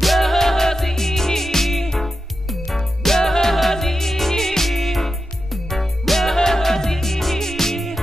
Rosie, Rosie, Rosie.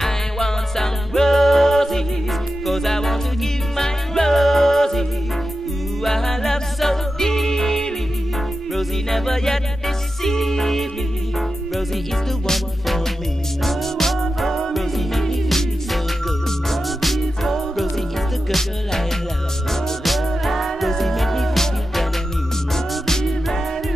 I want some roses, I want to give my Rosie, who I love so dearly. Rosie never yet deceived me. Rosie is the one for me.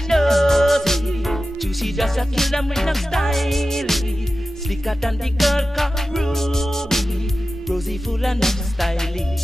She. Juicy just a kill them with no style. Slicker than the girl called Ruby. Rosie full of no styling.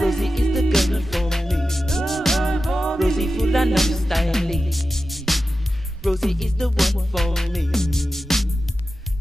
Rosie is the girl for me. Rosie full of no styling. Rosie is the one for me.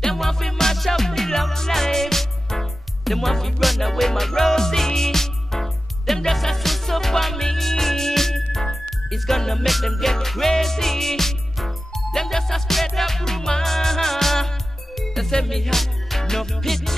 Them want to mash up the love life. Them want to run away my Rosie. Them just a so for me. It's gonna make them get crazy. Them just a spread up rumor. They say me have no pity.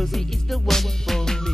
Rosie is the one for me.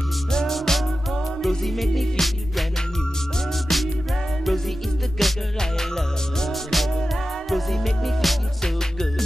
Rosie make me feel brand new. Rosie is the girl I love. Rosie make me feel so good.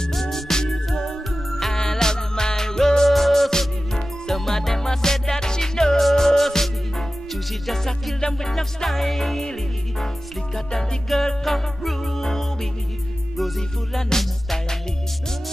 I love my Rosie. Some of them a said that she knows it. Juicy just a kill them with no style. Slicker than the girl called Ruby. Rosie full of no style.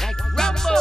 like Rambo.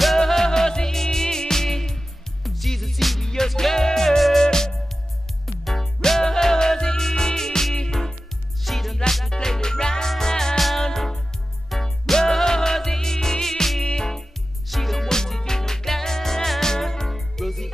Rosie, she's a serious girl. Rosie, she don't like to play around. Rosie, she don't want to be no clown. Rosie